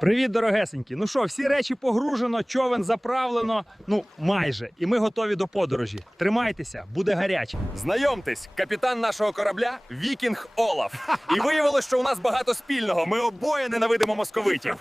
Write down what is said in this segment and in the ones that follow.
Привіт, дорогесенькі. Ну що, всі речі погружено, човен заправлено. Ну, майже. І ми готові до подорожі. Тримайтеся, буде гаряче. Знайомтесь, капітан нашого корабля Вікінг Олаф. І виявилось, що у нас багато спільного. Ми обоє ненавидимо московитів.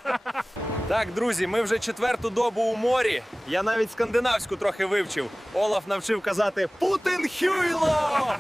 Так, друзі, ми вже четверту добу у морі. Я навіть скандинавську трохи вивчив. Олаф навчив казати Путін Хюйло!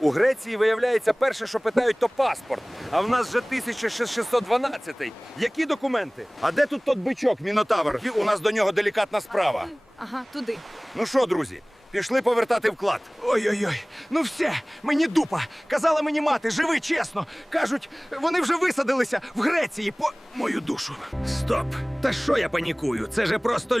У Греції виявляється перше, що питають, то паспорт. А в нас вже 1612. Які документи? А де тут тот бичок, мінотавр? У нас до нього делікатна справа. Ага, туди. Ну що, друзі, пішли повертати вклад. Ой-ой-ой, ну все, мені дупа. Казала мені мати, живи чесно. Кажуть, вони вже висадилися в Греції по мою душу. Стоп! Та що я панікую? Це же просто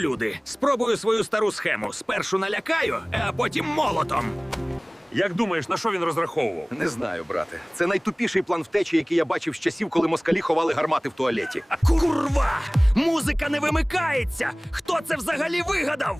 люди. Спробую свою стару схему. Спершу налякаю, а потім молотом. Як думаєш, на що він розраховував? Не знаю, брате. Це найтупіший план втечі, який я бачив з часів, коли москалі ховали гармати в туалеті. Курва! Музика не вимикається! Хто це взагалі вигадав?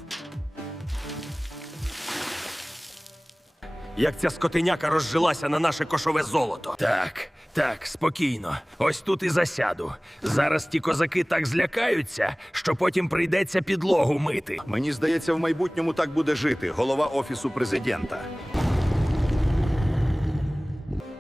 Як ця скотиняка розжилася на наше кошове золото. Так, так, спокійно. Ось тут і засяду. Зараз ті козаки так злякаються, що потім прийдеться підлогу мити. Мені здається, в майбутньому так буде жити голова офісу президента.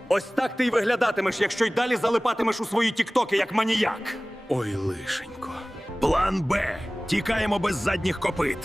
Ось так ти й виглядатимеш, якщо й далі залипатимеш у свої тіктоки, як маніяк. Ой, лишенько. План Б. Тікаємо без задніх копит.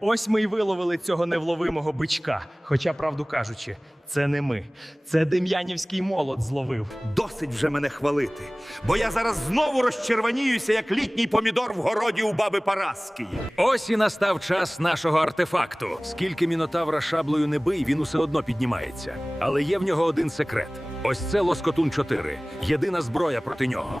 Ось ми й виловили цього невловимого бичка. Хоча, правду кажучи, це не ми. Це Дем'янівський молот зловив. Досить вже мене хвалити, бо я зараз знову розчервоніюся, як літній помідор в городі у баби Параски. Ось і настав час нашого артефакту. Скільки мінотавра шаблею не бий, він усе одно піднімається. Але є в нього один секрет: ось це лоскотун 4 Єдина зброя проти нього.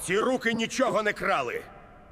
Ці руки нічого не крали.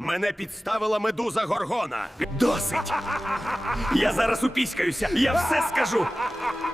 Мене підставила медуза Горгона. Досить! Я зараз упіськаюся, я все скажу.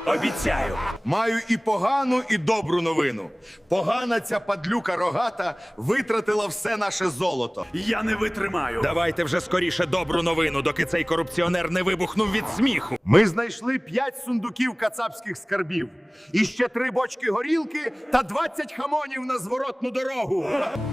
Обіцяю. Маю і погану, і добру новину. Погана ця падлюка рогата витратила все наше золото. Я не витримаю. Давайте вже скоріше добру новину, доки цей корупціонер не вибухнув від сміху. Ми знайшли п'ять сундуків кацапських скарбів, і ще три бочки горілки та 20 хамонів на зворотну дорогу.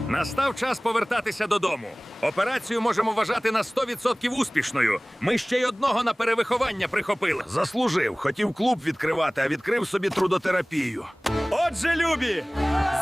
Настав час повертатися додому. Операцію можемо вважати на 100% успішною. Ми ще й одного на перевиховання прихопили. Заслужив, хотів клуб відкривати, а відкрив собі трудотерапію. Отже, любі,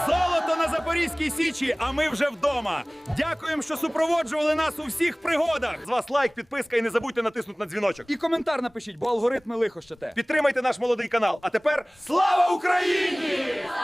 золото на Запорізькій січі, а ми вже вдома. Дякуємо, що супроводжували нас у всіх пригодах. З вас лайк, підписка і не забудьте натиснути на дзвіночок. І коментар напишіть, бо алгоритми лихо щете. Підтримайте наш молодий канал. А тепер слава Україні!